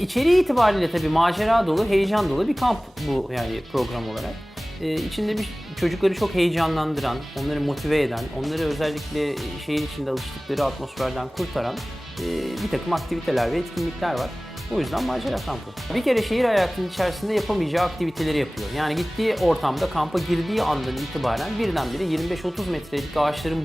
içeriği itibariyle tabii macera dolu, heyecan dolu bir kamp bu yani program olarak. Ee, içinde bir çocukları çok heyecanlandıran, onları motive eden, onları özellikle şehir içinde alıştıkları atmosferden kurtaran e, bir takım aktiviteler ve etkinlikler var. O yüzden macera kampı. Bir kere şehir hayatının içerisinde yapamayacağı aktiviteleri yapıyor. Yani gittiği ortamda kampa girdiği andan itibaren birdenbire 25-30 metrelik ağaçların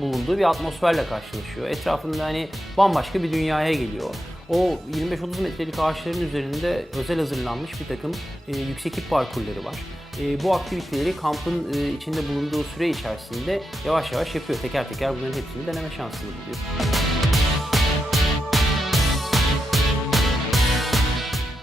bulunduğu bir atmosferle karşılaşıyor. Etrafında hani bambaşka bir dünyaya geliyor. O 25-30 metrelik ağaçların üzerinde özel hazırlanmış bir takım e, yüksek ip parkurları var. E, bu aktiviteleri kampın e, içinde bulunduğu süre içerisinde yavaş yavaş yapıyor. Teker teker bunların hepsini deneme şansını buluyor.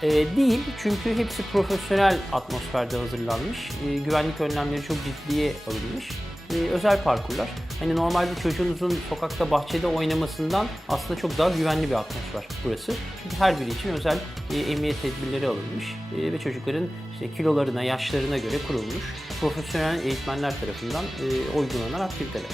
Ee, değil çünkü hepsi profesyonel atmosferde hazırlanmış. Ee, güvenlik önlemleri çok ciddiye alınmış. Ee, özel parkurlar. Hani normalde çocuğunuzun sokakta bahçede oynamasından aslında çok daha güvenli bir atmosfer burası. Çünkü her biri için özel e, emniyet tedbirleri alınmış E, ve çocukların işte kilolarına, yaşlarına göre kurulmuş profesyonel eğitmenler tarafından e, uygulanan aktiviteler.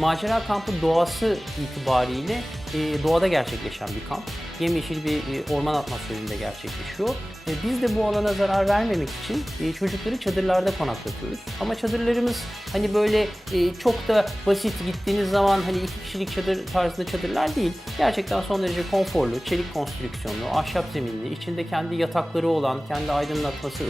Macera kampı doğası itibariyle e, doğada gerçekleşen bir kamp. Yemyeşil bir e, orman atmosferinde gerçekleşiyor. E, biz de bu alana zarar vermemek için e, çocukları çadırlarda konaklatıyoruz. Ama çadırlarımız hani böyle e, çok da basit gittiğiniz zaman hani iki kişilik çadır tarzında çadırlar değil. Gerçekten son derece konforlu, çelik konstrüksiyonlu, ahşap zeminli, içinde kendi yatakları olan, kendi aydınlatması,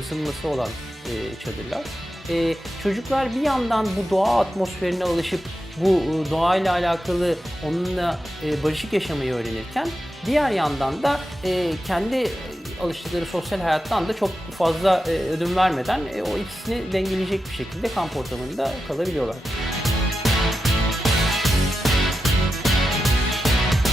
ısınması olan e, çadırlar. Ee, çocuklar bir yandan bu doğa atmosferine alışıp bu e, doğayla alakalı onunla e, barışık yaşamayı öğrenirken diğer yandan da e, kendi e, alıştıkları sosyal hayattan da çok fazla e, ödün vermeden e, o ikisini dengeleyecek bir şekilde kamp ortamında kalabiliyorlar.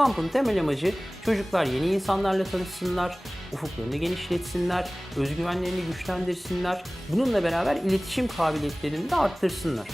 Kampın temel amacı çocuklar yeni insanlarla tanışsınlar, ufuklarını genişletsinler, özgüvenlerini güçlendirsinler. Bununla beraber iletişim kabiliyetlerini de arttırsınlar.